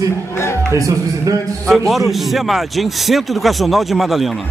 e seus visitantes. Agora o CEMAD, em Centro Educacional de Madalena.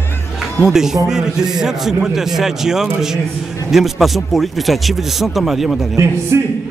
Num desfile de 157 anos de emancipação política administrativa de Santa Maria Madalena. Dercy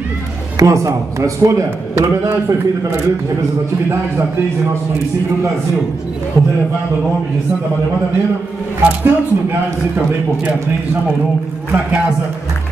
Gonçalves. A escolha pela homenagem foi feita pela grande representatividade da atriz em nosso município no Brasil, por ter levado o nome de Santa Maria Madalena a tantos lugares e também porque a atriz já morou na casa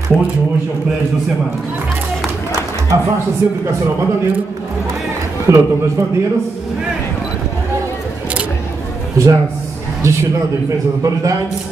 onde hoje é o prédio do SEMAD. A faixa Centro Educacional Madalena, pilotão das bandeiras, já desfilando em frente às autoridades,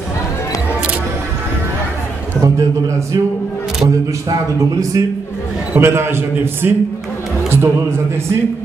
a bandeira do Brasil, a bandeira do Estado e do município, homenagem a Dercy, de Dolores a Dercy.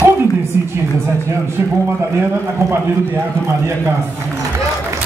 Quando Dercy tinha 17 anos, chegou a Madalena a companhia do Teatro Maria Castro.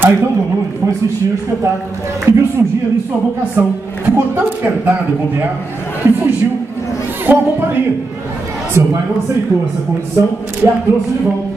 A então Dolores foi assistir o espetáculo e viu surgir ali sua vocação. Ficou tão encantada com o teatro que fugiu com a companhia. Seu pai não aceitou essa condição e a trouxe de volta.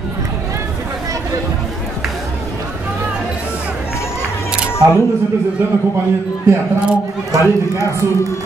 Alunas representando a companhia teatral, Maria de Castro,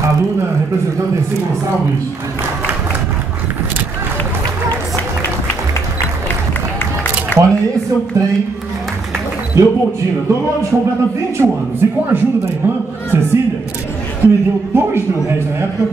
aluna representando Dercy Gonçalves. Olha, esse é o trem Leopoldina. Dolores completa 21 anos e com a ajuda da irmã, Cecília, que lhe deu 2 mil reais na época,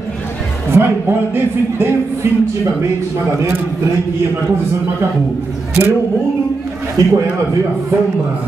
vai embora definitivamente de Madalena, do trem que ia para a Conceição de Macabu. Ganhou o mundo e com ela veio a fama.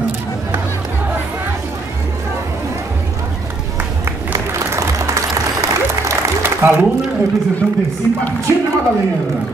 Aluna representando Dercy de Madalena.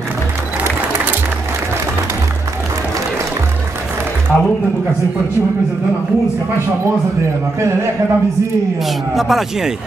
Aluna da Educação Infantil representando a música mais famosa dela, a Perereca da Vizinha. Dá paradinha aí.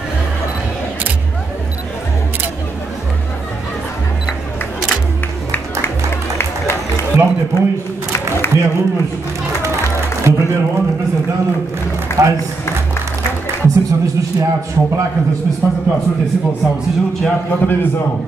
As recepcionistas dos teatros, com placas das principais atuações de Dercy Gonçalves, seja no teatro ou na televisão.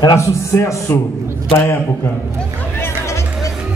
Era sucesso da época.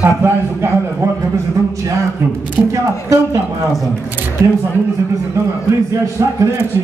Atrás do carro alegórico representando o teatro, o que ela tanto amava. Temos alunos representando a atriz e as chacretes.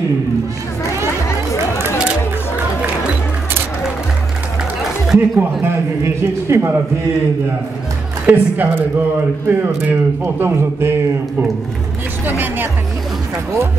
Recordar e viver, gente, que maravilha! Esse carro alegórico, meu Deus, voltamos no tempo. Deixa eu minha neta ali, por favor.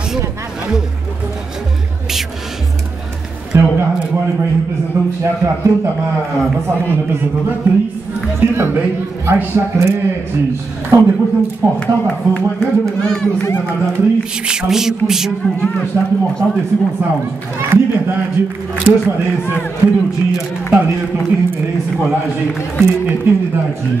É o carro alegórico aí representando o teatro a tanta amar, nossa aluna representando a atriz e também as chacretes. Então depois tem o Portal da Fama, uma grande homenagem pelo centenário da atriz, aluna com escondido da estátua imortal Dercy Gonçalves. Liberdade, transparência, rebeldia, talento, irreverência, coragem e eternidade.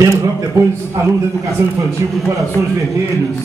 Temos logo depois aluno da educação infantil com corações vermelhos.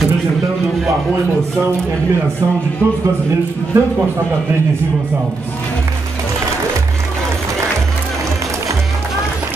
Representando o amor, a emoção e a admiração de todos os brasileiros que tanto gostavam da atriz Dercy Gonçalves.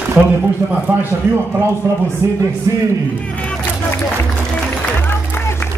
Então depois de uma faixa, mil aplausos para você, Dercy.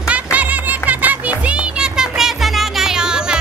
A perereca da vizinha tá presa na gaiola.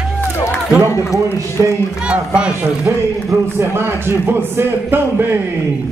E logo depois tem a faixa Vem pro Semate, você também.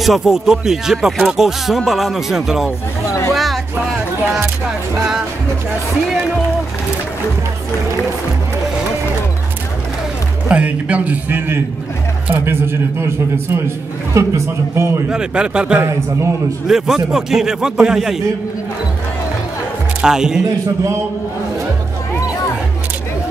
Só voltou pedir para colocar o samba lá no central. Aí, que belo desfile. Parabéns aos diretores, professores, todo o pessoal de apoio. Peraí, peraí, peraí, peraí. pais, alunos. Levanta um pouquinho, Senador. levanta um pouquinho, aí, aí. Aí. Mulher Estadual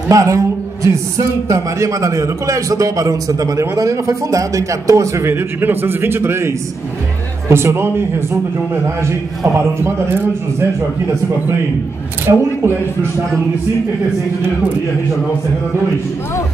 Barão de Santa Maria Madalena. O Colégio Estadual Barão de Santa Maria Madalena foi fundado em 14 de fevereiro de 1923. O seu nome resulta de uma homenagem ao Barão de Madalena, José Joaquim da Silva Freire. É o único colégio do estado do município pertencente à diretoria regional Serrana 2,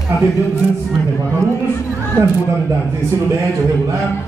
atendendo 254 alunos nas modalidades de ensino médio regular,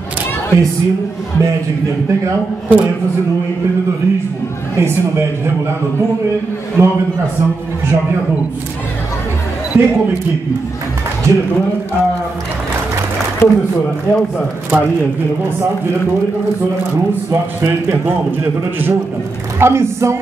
ensino médio em tempo integral, com ênfase no empreendedorismo, ensino médio regular noturno e nova educação jovem adultos. Tem como equipe diretora a professora Elza Maria Vila Gonçalves, diretora, e professora Marluz Lopes Freire Perdomo, diretora adjunta. A missão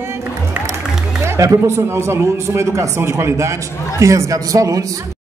é proporcionar aos alunos uma educação de qualidade que resgata os valores